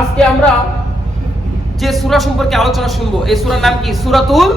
আজকে আমরা যে সুরা সম্পর্কে আলোচনা শুনব এই সূরার নাম কি? সুরাতুল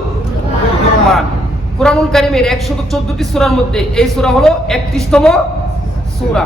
লুকমান কোরআনুল কারিমের একশত চোদ্দটি সূরার মধ্যে এই সূরা হলো একত্রিশতম সুরা।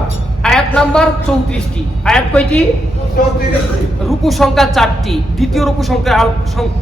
আয়াত নাম্বার চৌত্রিশটি। আয়াত কয়টি? রুকু সংখ্যা চারটি। দ্বিতীয় রুকু সংখ্যা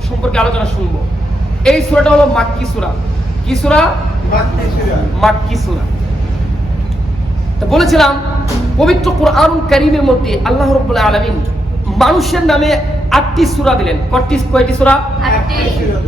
সম্পর্কে আলোচনা শুনব। এই সূরাটা হলো মাক্কি সূরা। কি সূরা? মাক্কি সূরা। তো বলেছিলাম পবিত্র কোরআন কারিমের মধ্যে আল্লাহ রব্বুল আলামিন মানুষের নামে আটটি সূরা দিলেন। কয়টি কয়টি সূরা?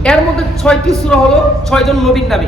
এর মধ্যে ছয়টি সূরা হলো ছয়জন নবীর নামে।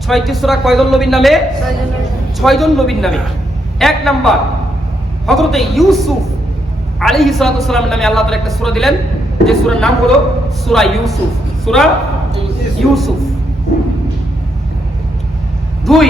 ছয়টি সুরা কয়জন নবীর নামে? ছয়জন নবীর নামে। এক নাম্বার হযরতে ইউসুফ আলাইহিস সালাতু সালামের নামে আল্লাহ তাআলা একটা সূরা দিলেন। যে সূরার নাম হলো সুরা ইউসুফ। সুরা ইউসুফ। দুই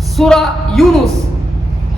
সূরা ইউনুস।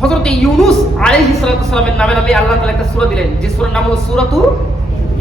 হযরত ইউনুস আলাইহিস সালাতু নামে নামে আল্লাহ তাআলা একটা সূরা দিলেন। যে সূরার নাম হল সূরাতু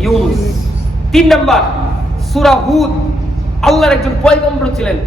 ইউনুস। তিন নাম্বার, সূরা হুদ। আল্লাহর একজন পয়গম্বর ছিলেন।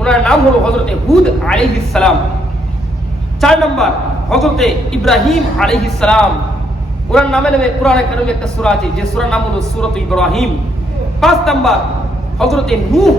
ওনার নাম হলো হযরতে হুদ আলাইহিস সালাম। চার নাম্বার, হযরতে ইব্রাহিম আলাইহিস সালাম। ওনার নামে নামে কোরআনে কারিমে একটা সূরা আছে, যে সূরার নাম হলো সূরাত ইব্রাহিম। পাঁচ নাম্বার, হযরতে নূহ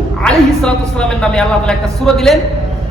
সালামের নামে আল্লাহ তাআলা একটা সূরা দিলেন,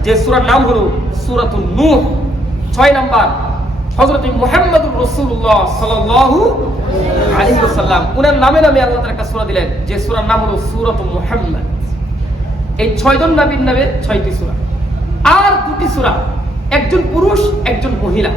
যে সূরার নাম হলো সূরাতুন নূহ। ছয় নাম্বার, হযরতে মুহাম্মদুর রাসূলুল্লাহ সাল্লাল্লাহু আলাইহি ওয়াসাল্লাম ওনার নামে নামে আল্লাহ তাআলা একটা সূরা দিলেন, যে সূরার নাম হলো সূরাতুল মুহাম্মদ। এই ছয়জন নবীর নামে ছয়টি সূরা। আর দুটি সূরা, একজন পুরুষ, একজন মহিলা।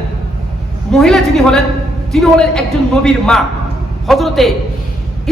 মহিলা যিনি হলেন, তিনি হলেন একজন নবীর মা হজরতে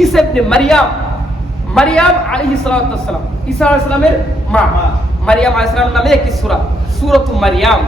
ঈসা ইবনে মারিয়াম মারিয়াম আলাইহিস সালাম ঈসা আলাইহিস সালামের মা। মারিয়াম আলাইহিস সালাম নামে একটি সুরা, সুরত মারিয়াম।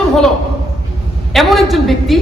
আরেকজন হলো এমন একজন ব্যক্তি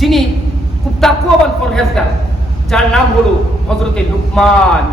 যিনি খুব তাকুয়াবান পরহেজগার, যার নাম হলো হযরতে লুকমান।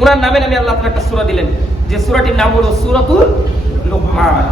ওনার নামে নামে আল্লাহ একটা সূরা দিলেন, যে সূরাটির নাম হলো সূরাতুল লুকমান।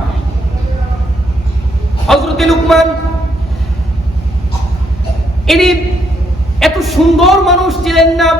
হযরতে লুকমান, ইনি এত সুন্দর মানুষ ছিলেন না,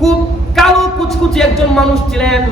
খুব কালো কুচকুচি একজন মানুষ ছিলেন,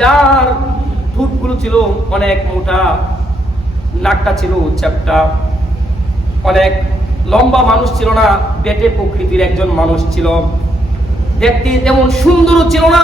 যার ঠোঁটগুলো ছিল অনেক মোটা, নাকটা ছিল চ্যাপটা অনেক লম্বা মানুষ ছিল না, বেটে প্রকৃতির একজন মানুষ ছিল। দেখতে তেমন সুন্দরও ছিল না,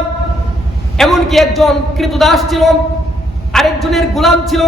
এমনকি একজন কৃতদাস ছিল, আরেকজনের গোলাম ছিল।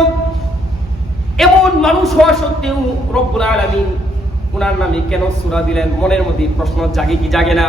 এমন মানুষ হওয়া সত্ত্বেও রব্বুল আলামিন ওনার নামে কেন সুরা দিলেন? মনের মধ্যে প্রশ্ন জাগে কি জাগে না?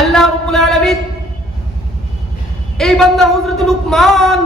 আল্লাহ রব্বুল আলামিন এই বান্দা হযরত লুকমান,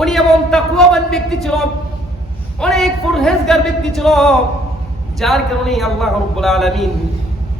উনি এমন তাকওয়াবান ব্যক্তি ছিল, অনেক পরহেজগার ব্যক্তি ছিল, যার কারণে আল্লাহ রাব্বুল আলামিন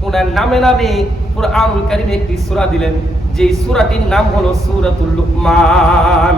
ওনার নামে নামে কোরআনুল কারীমে একটি সূরা দিলেন যে সূরাটির নাম হলো সূরাতুল লুকমান।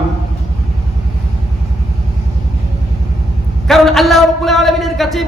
কারণ আল্লাহ রাব্বুল আলামিনের কাছে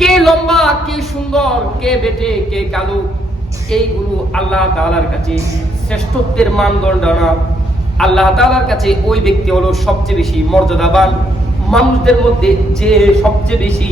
কে লম্বা, কে সুন্দর, কে বেটে, কে কালো এইগুলো আল্লাহ তাআলার কাছে শ্রেষ্ঠত্বের মানদণ্ড না। আল্লাহ তাআলার কাছে ওই ব্যক্তি হলো সবচেয়ে বেশি মর্যাদাবান। মানুষদের মধ্যে যে সবচেয়ে বেশি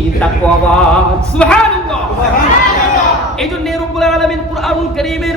এই জন্য রব্বুল আলামিন কুরআনুল কারীমের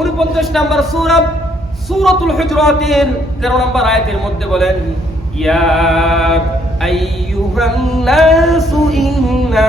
49 নাম্বার সূরা, সূরাতুল হুজুরাতের 13 নম্বর আয়াতের মধ্যে বলেন, ইয়া আইয়ুহান ইন্না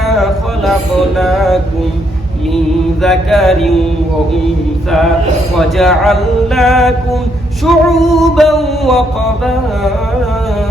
ওয়া উনসা ওয়া জাআলনাকুম শুউবান ওয়া ক্বাবাইলা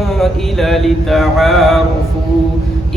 লিতাআরাফু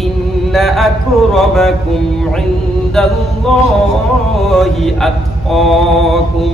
ইন্না আকরামাকুম ইনদাল্লাহি আতকাকুম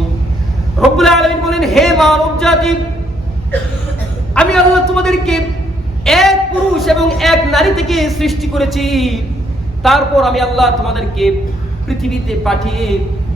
রব্বুল আলামিন বলেন হে মানব জাতি, আমি আল্লাহ তোমাদেরকে এক পুরুষ এবং এক নারী থেকে সৃষ্টি করেছি। তারপর আমি আল্লাহ তোমাদেরকে পৃথিবীতে পাঠিয়ে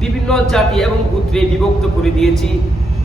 বিভিন্ন জাতি এবং গোত্রে বিভক্ত করে দিয়েছি।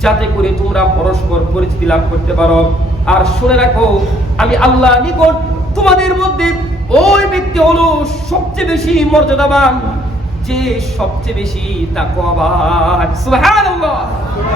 যাতে করে তোমরা পরস্পর পরিচিতি লাভ করতে পারো। আর শুনে রাখো, আমি আল্লাহ নিকট তোমাদের মধ্যে ওই ব্যক্তি হলো সবচেয়ে বেশি মর্যাদাবান, যে সবচেয়ে বেশি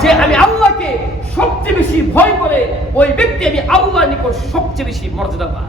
যে আমি আল্লাহকে সবচেয়ে বেশি ভয় করে, ওই ব্যক্তি আমি আল্লাহর নিকট সবচেয়ে বেশি মর্যাদাবান।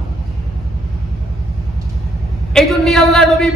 এই জন্যই আল্লাহ নবী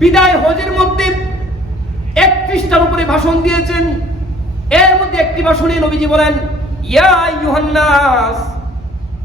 বিদায় হজের মধ্যে একত্রিশটার উপরে ভাষণ দিয়েছেন। এর মধ্যে একটি ভাষণে নবীজি বলেন, ইয়া ইউহান্নাস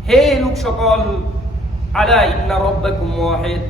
হে লোক সকল, আলা ইন্না রব্বাকুম ওয়াহিদ,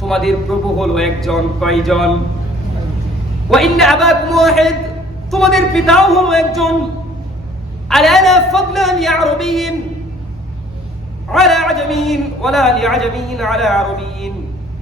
তোমাদের প্রভু হলো একজন, কয়জন? ওয়া ইন্না আবাকুম ওয়াহিদ, তোমাদের পিতাও হলো একজন। আলানা ফাদলান ইয়া আরবিয়িন আলা আজমিন, ওয়ালা লি আজমিন আলা আরবিয়িন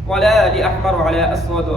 ولا لأحمر على أسود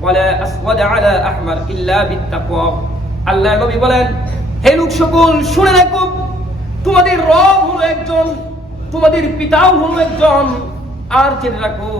ولا أسود على أحمر إلا بالتقوى আল্লাহ নবী বলেন হে লোক সকল শুনে রাখো তোমাদের রব হলো একজন তোমাদের পিতাও হলো একজন আর জেনে রাখো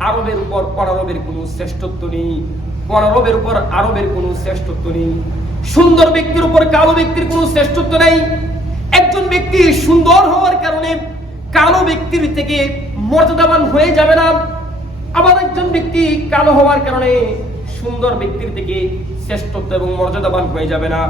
আরবের উপর পরারবের কোনো শ্রেষ্ঠত্ব নেই পরারবের উপর আরবের কোনো শ্রেষ্ঠত্ব নেই সুন্দর ব্যক্তির উপর কালো ব্যক্তির কোনো শ্রেষ্ঠত্ব নেই একজন ব্যক্তি সুন্দর হওয়ার কারণে কালো ব্যক্তির থেকে মর্যাদাবান হয়ে যাবে না আবার একজন ব্যক্তি কালো হওয়ার কারণে সুন্দর ব্যক্তির থেকে শ্রেষ্ঠত্ব এবং মর্যাদাবান হয়ে যাবে না।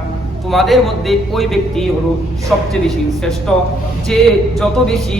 তোমাদের মধ্যে ওই ব্যক্তি হলো সবচেয়ে বেশি শ্রেষ্ঠ, যে যত বেশি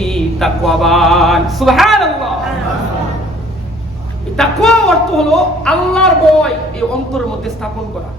তাকওয়া অর্থ হলো আল্লাহর ভয়, এই অন্তরের মধ্যে স্থাপন করা।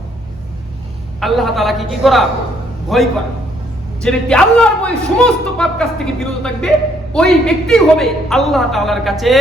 আল্লাহ তাআলাকে কি করা? ভয় করা। যে ব্যক্তি আল্লাহর ভয় সমস্ত পাপ কাজ থেকে বিরত থাকবে, ওই ব্যক্তি হবে আল্লাহ তাআলার কাছে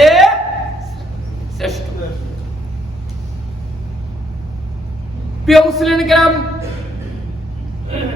শ্রেষ্ঠ। প্রিয় মুসলিম গ্রাম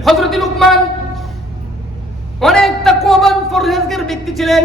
হযরত লুকমান অনেক তাকওয়াবান পরহেজগার ব্যক্তি ছিলেন,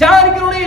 যার কারণে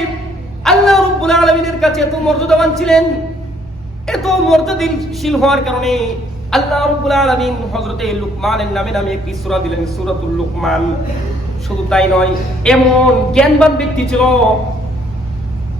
আল্লাহ রাব্বুল আলামিনের কাছে এত মর্যাদাবান ছিলেন, এত মর্যাদাশীল হওয়ার কারণে আল্লাহ রাব্বুল আলামিন হযরতে লুকমানের নামে নামে একটি সূরা দিলেন, সূরাতুল লুকমান। শুধু তাই নয়, এমন জ্ঞানবান ব্যক্তি ছিল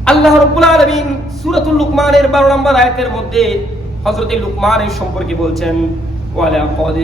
আল্লাহ রাব্বুল আলামিন সূরাতুল লুকমানের 12 নম্বর আয়াতের মধ্যে হযরতে লুকমানের সম্পর্কে বলছেন ولقد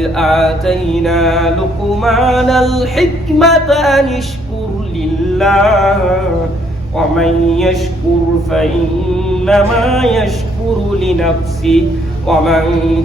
آتينا لقمان الحكمة أن اشكر لله ومن يشكر فإنما يشكر لنفسه ومن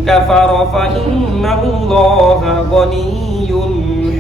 كفر فإن الله غني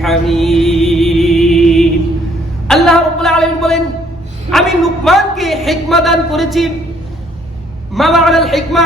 حميد আল্লাহ রাব্বুল আলামিন বলেন আমি লুকমানকে হেকমা দান করেছি। মালা আলাল হিকমা।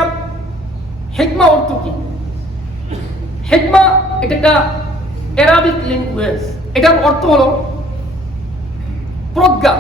হিকমা অর্থ কি? হিকমা, এটা একটা অ্যারাবিক ল্যাঙ্গুয়েজ এটার অর্থ হলো প্রজ্ঞা,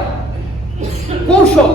কৌশল,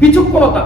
বিচক্ষণতা।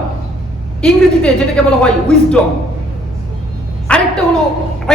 ইংরেজিতে যেটাকে বলা হয় উইজডম আরেকটা হলো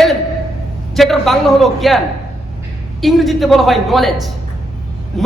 এলম যেটার বাংলা হলো জ্ঞান। ইংরেজিতে বলা হয় নলেজ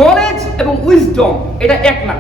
নলেজ এবং উইজডম এটা এক না।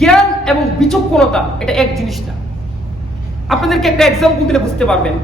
জ্ঞান এবং বিচক্ষণতা এটা এক জিনিস না। আপনাদেরকে একটা এক্সাম্পল দিলে বুঝতে পারবেন।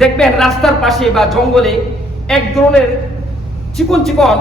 দেখবেন রাস্তার পাশে বা জঙ্গলে এক ধরনের চিকন চিকন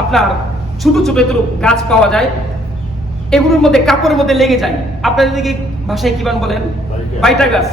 আপনার ছোট ছোট এত গাছ পাওয়া যায়। এগুলোর মধ্যে কাপড়ের মধ্যে লেগে যায়। আপনাদের দিকে ভাষায় কি বান বলেন? বাইটা গাছ।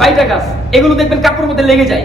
বাইটা গাছ। এগুলো দেখবেন কাপড়ের মধ্যে লেগে যায়।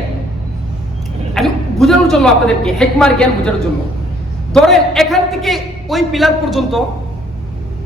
আমি বোঝানোর জন্য আপনাদেরকে হেকমার জ্ঞান বোঝানোর জন্য। ধরেন এখান থেকে ওই পিলার পর্যন্ত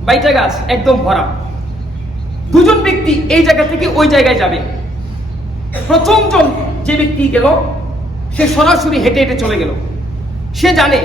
বাইটা গাছ একদম ভরা। দুজন ব্যক্তি এই জায়গা থেকে ওই জায়গায় যাবে। প্রথমজন যে ব্যক্তি গেল, সে সরাসরি হেঁটে হেঁটে চলে গেল। সে জানে,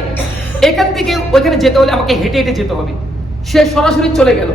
এখান থেকে ওইখানে যেতে হলে আমাকে হেঁটে হেঁটে যেতে হবে। সে সরাসরি চলে গেল।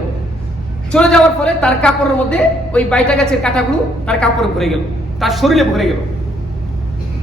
চলে যাওয়ার ফলে তার কাপড়ের মধ্যে ওই বাইটা গাছের কাঁটাগুলো তার কাপড়ে ভরে গেল, তার শরীরে ভরে গেল।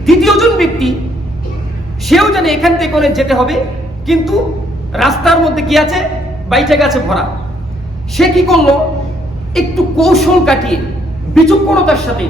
দ্বিতীয় জন ব্যক্তি, সেও জানে এখান থেকে যেতে হবে, কিন্তু রাস্তার মধ্যে কি আছে? বাইটা গাছে ভরা। সে কি করল? একটু কৌশল কাটিয়ে, বিচক্ষণতার সাথে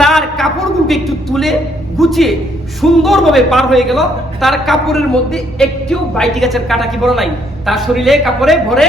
তার কাপড়গুলোকে একটু তুলে গুছিয়ে সুন্দরভাবে পার হয়ে গেল। তার কাপড়ের মধ্যে একটিও বাইটি গাছের কাটা কি ভরা নাই? তার শরীরে কাপড়ে ভরে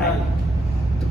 নাই।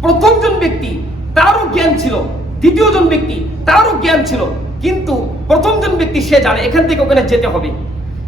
প্রথম জন ব্যক্তি তারও জ্ঞান ছিল, দ্বিতীয় জন ব্যক্তি তারও জ্ঞান ছিল, কিন্তু প্রথম জন ব্যক্তি সে জানে, এখান থেকে ওখানে যেতে হবে।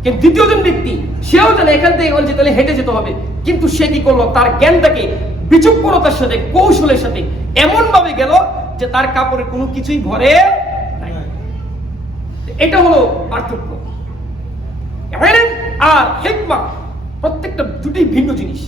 কিন্তু দ্বিতীয় জন ব্যক্তি, সেও এখান থেকে হেঁটে যেতে হবে। কিন্তু সে কি করল? তার জ্ঞানটাকে বিচক্ষণতার সাথে, কৌশলের সাথে এমন ভাবে গেল যে তার কাপড়ে কোনো কিছুই ভরে এটা হলো পার্থক্য। আর হিকমা প্রত্যেকটা দুটি ভিন্ন জিনিস।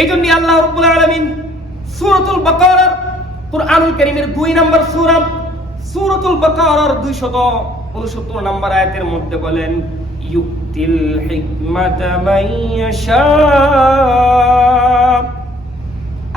এই জন্য আল্লাহ রাব্বুল আলামিন সূরাতুল বাকারার কুরআনুল কারীমের 2 নম্বর সূরা, সূরাতুল বাকারার 269 নম্বর আয়াতের মধ্যে বলেন ইয়াশা।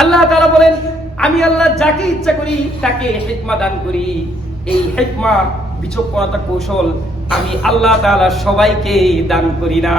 আল্লাহ তাআলা বলেন, আমি আল্লাহ যাকে ইচ্ছা করি, তাকে হিকমা দান করি। এই হিকমা, বিচক্ষণতা কৌশল আমি আল্লাহ তাআলা সবাইকে দান করি না।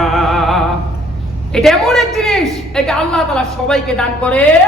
এটা এমন এক জিনিস, এটা আল্লাহ তালা সবাইকে দান করে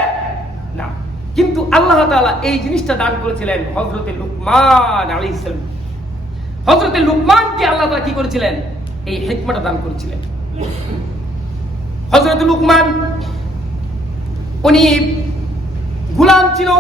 না। কিন্তু আল্লাহ তাআলা এই জিনিসটা দান করেছিলেন হযরতে লুকমান আলাইহিস সালাম। হযরতে লুকমানকে আল্লাহ তাআলা কি করেছিলেন? এই হিকমাটা দান করেছিলেন। হযরত লুকমান, উনি গুলাম ছিল।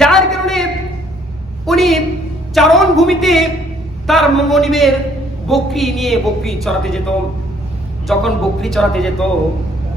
যার কারণে উনি চারণ ভূমিতে তার মনিবের বকরি নিয়ে বকরি চড়াতে যেত। যখন বকরি চড়াতে যেত,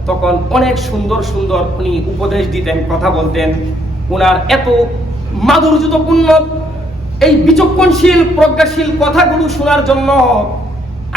তখন অনেক সুন্দর সুন্দর উনি উপদেশ দিতেন, কথা বলতেন। ওনার এত মাধুর্যতপূর্ণ এই বিচক্ষণশীল, প্রজ্ঞাশীল কথাগুলো শোনার জন্য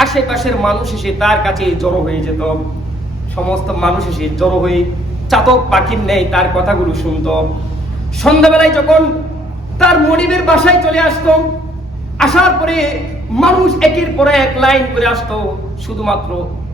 আশেপাশের মানুষ এসে তার কাছে জড়ো হয়ে যেত। সমস্ত মানুষ এসে জড়ো হয়ে চাতক পাখির নেই তার কথাগুলো শুনত। সন্ধ্যাবেলায় যখন তার মনিবের বাসায় চলে আসতো, আসার পরে মানুষ একের পর এক লাইন করে আসতো, শুধুমাত্র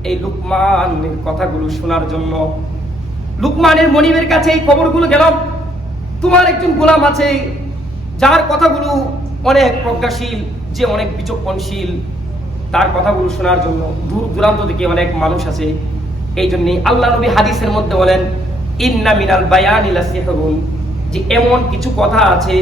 এই লুকমানের কথাগুলো শোনার জন্য। লুকমানের মনিবের কাছে এই খবরগুলো গেলাম তোমার একজন গোলাম আছে, যার কথাগুলো অনেক প্রজ্ঞাশীল, যে অনেক বিচক্ষণশীল তার কথাগুলো শোনার জন্য দূর দূরান্ত থেকে অনেক মানুষ আছে এই জন্য আল্লাহ নবী হাদিসের মধ্যে বলেন, ইন্না মিনাল বায়ান যে এমন কিছু কথা আছে,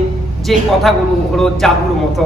যে কথাগুলো হলো জাদুর মতো।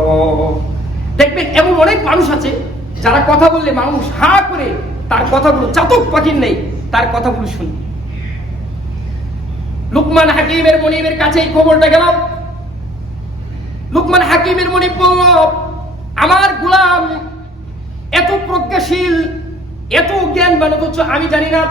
দেখবেন এমন অনেক মানুষ আছে, যারা কথা বললে মানুষ হা করে তার কথাগুলো চাতক পাখির নেই, তার কথাগুলো শুনি। লুকমান হাকিমের মনিবের কাছে এই খবরটা গেল। লুকমান হাকিমের মনিব আমার গোলাম এত প্রজ্ঞাশীল, এত জ্ঞান অথচ আমি জানি না।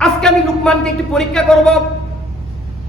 আজকে আমি লুকমানকে একটি পরীক্ষা করব।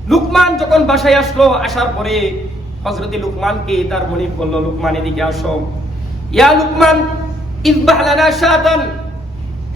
লুকমান যখন বাসায় আসলো, আসার পরে হজরতে লুকমানকে তার মনিব বলল লুকমান, এদিকে আসো। ইয়া লুকমান ইজবাহ লানা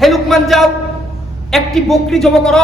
হে লুকমান, যাও, একটি বকরি জমা করো।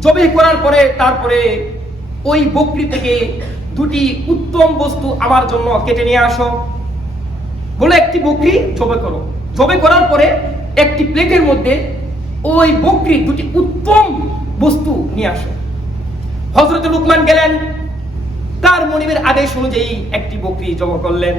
জবে করার পরে, তারপরে ওই বকরি থেকে দুটি উত্তম বস্তু আমার জন্য কেটে নিয়ে আসো। বলে একটি বকরি, জবে করো। জবে করার পরে একটি প্লেটের মধ্যে ওই বকরি দুটি উত্তম বস্তু নিয়ে আসো। হজরত লুকমান গেলেন, তার মনিবের আদেশ অনুযায়ী একটি বকরি জমা করলেন।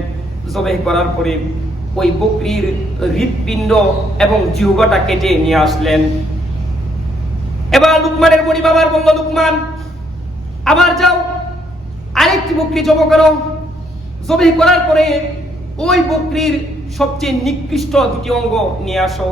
জবে করার পরে ওই বকরির হৃৎপিণ্ড এবং জিহ্বাটা কেটে নিয়ে আসলেন। এবার লুকমানের মনিব আবার বলল, লুকমান, আবার যাও, আরেকটি বকরি জমা করো। জবে করার পরে ওই বকরির সবচেয়ে নিকৃষ্ট দুটি অঙ্গ নিয়ে আসো।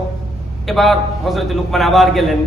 এবার হজরত লুকমান আবার গেলেন,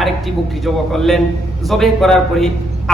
আরেকটি বকরি জব করলেন। জবে করার পরে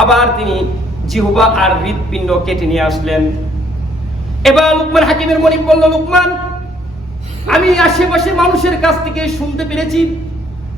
আবার তিনি জিহুবা আর হৃদপিণ্ড কেটে নিয়ে আসলেন। এবার লুকমান হাকিমের মনিব বলল, লুকমান, আমি আশেপাশে মানুষের কাছ থেকে শুনতে পেরেছি।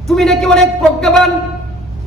তুমি নাকি অনেক প্রজ্ঞাবান,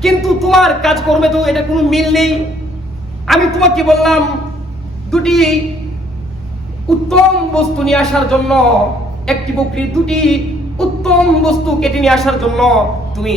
কিন্তু তোমার কাজকর্মে তো এটা কোনো মিল নেই। আমি তোমাকে বললাম, দুটি উত্তম বস্তু নিয়ে আসার জন্য, একটি বকরির দুটি উত্তম বস্তু কেটে নিয়ে আসার জন্য তুমি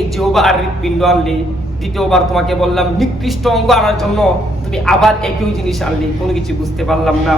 আর হৃৎপিণ্ড আনলে, দ্বিতীয়বার তোমাকে বললাম নিকৃষ্ট অঙ্গ আনার জন্য তুমি আবার একই জিনিস আনলে, কোনো কিছু বুঝতে পারলাম না।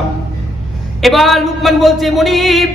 এবার লুকমান বলছে, মনিব,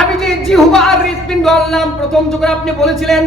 আমি যে জিহবা আর হৃৎপিণ্ড আনলাম, প্রথম যখন আপনি বলেছিলেন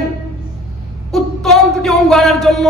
উত্তম দুটি অঙ্গ আনার জন্য,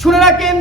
শুনে রাখেন,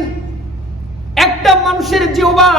একটা মানুষের জিহবা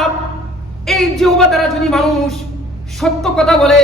এই জিহবা দ্বারা যদি মানুষ সত্য কথা বলে,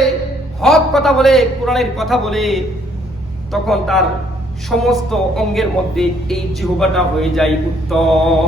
হক কথা বলে, কোরআনের কথা বলে, তখন তার সমস্ত অঙ্গের মধ্যে এই জিহবাটা হয়ে যায় উত্তম।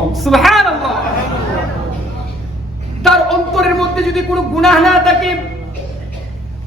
তার অন্তরের মধ্যে যদি কোনো গুনাহ না থাকে,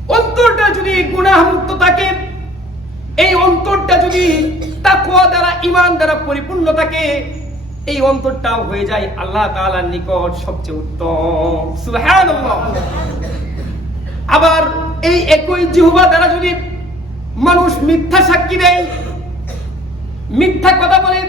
অন্তরটা যদি গুনাহ মুক্ত থাকে, এই অন্তরটা যদি তাকওয়া দ্বারা ইমান দ্বারা পরিপূর্ণ থাকে এই অন্তরটাও হয়ে যায় আল্লাহ তাআলার নিকট সবচেয়ে উত্তম। আবার এই একই জিহ্বা দ্বারা যদি মানুষ মিথ্যা সাক্ষী দেয়, মিথ্যা কথা বলে,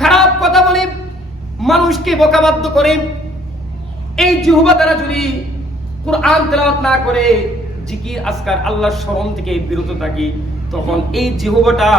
খারাপ কথা বলে মানুষকে বোকাবাদ্য করে, এই জিহুবা দ্বারা যদি কোরআন তেলাওয়াত না করে, জিকির, আজকার, আল্লাহর স্মরণ থেকে বিরত থাকি, তখন এই জিহ্বাটা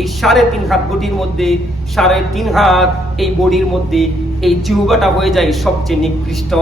এই সাড়ে তিন হাত বডির মধ্যে, সাড়ে তিন হাত এই বডির মধ্যে এই জিহ্বাটা হয়ে যায় সবচেয়ে নিকৃষ্ট।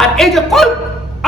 আর এই যে কল্প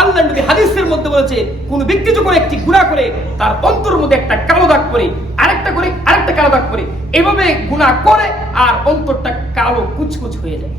আল্লাহ নবী হাদিসের মধ্যে বলেছে, কোন ব্যক্তি যখন একটি গুনাহ করে, তার অন্তরের মধ্যে একটা কালো দাগ করে আরেকটা করে, আরেকটা কালো দাগ করে এভাবে গুনাহ করে আর অন্তরটা কালো কুচকুচ হয়ে যায়।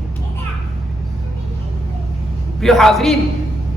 প্রিয় হাজরিন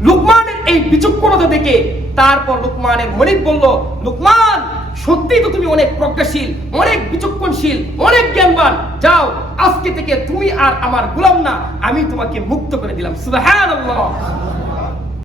লুকমানের এই বিচক্ষণতা দেখে তারপর লুকমানের মনিক বলল, লুকমান সত্যি তো তুমি অনেক প্রজ্ঞাশীল, অনেক বিচক্ষণশীল, অনেক জ্ঞানবান। যাও, আজকে থেকে তুমি আর আমার গোলাম না, আমি তোমাকে মুক্ত করে দিলাম। সুবহানাল্লাহ।